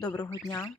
Доброго дня.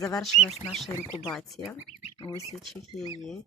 Завершилась наша інкубація гусячих яєць.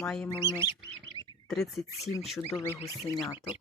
Маємо ми 37 чудових гусеняток.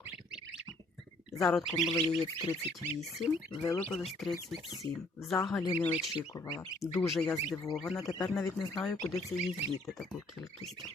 Зародком було яєць 38, вилупилось 37. Взагалі не очікувала. Дуже я здивована. Тепер навіть не знаю, куди це їх діти, таку кількість.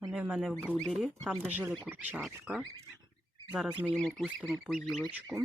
Вони в мене в брудері, там, де жили курчатка. Зараз ми йому пустимо поїлочку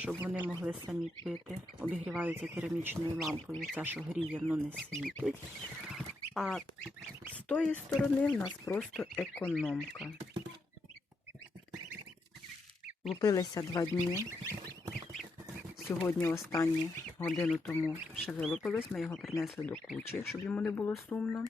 щоб вони могли самі пити. Обігріваються керамічною лампою, ця, що гріє, воно не світить. А з тої сторони в нас просто економка. Лупилися два дні. Сьогодні останні годину тому ще вилупилось. Ми його принесли до кучі, щоб йому не було сумно.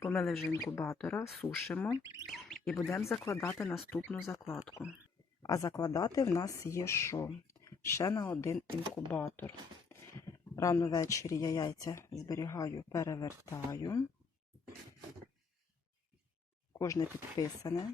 Помили вже інкубатора, сушимо і будемо закладати наступну закладку. А закладати в нас є що? Ще на один інкубатор. Рано ввечері я яйця зберігаю, перевертаю. Кожне підписане,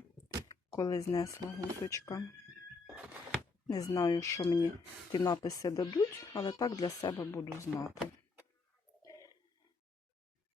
коли знесла гусочка. Не знаю, що мені ті написи дадуть, але так для себе буду знати.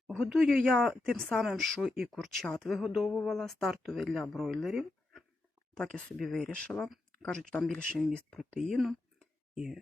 Годую я тим самим, що і курчат вигодовувала, стартовий для бройлерів. Так я собі вирішила. Кажуть, там більше вміст протеїну і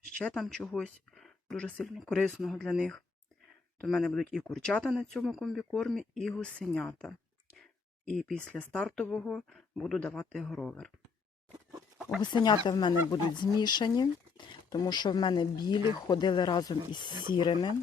ще там чогось дуже сильно корисного для них. То в мене будуть і курчата на цьому комбікормі, і гусенята. І після стартового буду давати гровер. Гусенята в мене будуть змішані, тому що в мене білі ходили разом із сірими.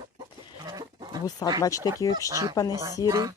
Гусак, бачите, який общіпаний сірий.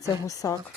Це гусак.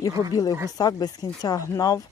Його білий гусак без кінця гнав,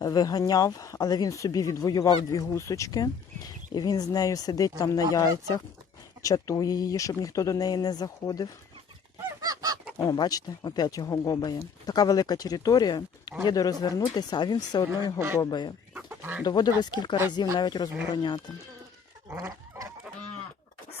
виганяв, але він собі відвоював дві гусочки. І він з нею сидить там на яйцях, чатує її, щоб ніхто до неї не заходив. О, бачите, опять його гобає. Така велика територія, є де розвернутися, а він все одно його гобає. Доводилось кілька разів навіть розгороняти.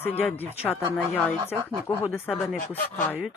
Сидять дівчата на яйцях, нікого до себе не пускають.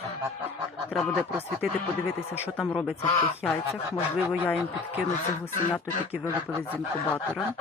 Треба буде просвітити, подивитися, що там робиться в тих яйцях. Можливо, я їм підкину цих гусеняток, які вилупили з інкубатора,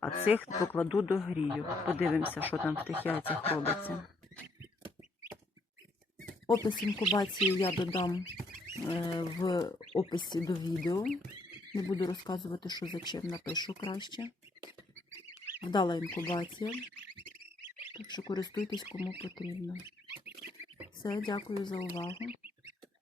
а цих покладу до грію. Подивимося, що там в тих яйцях робиться. Опис інкубації я додам е, в описі до відео. Не буду розказувати, що за чим напишу краще. Вдала інкубація. Так що користуйтесь кому потрібно. Все, дякую за увагу.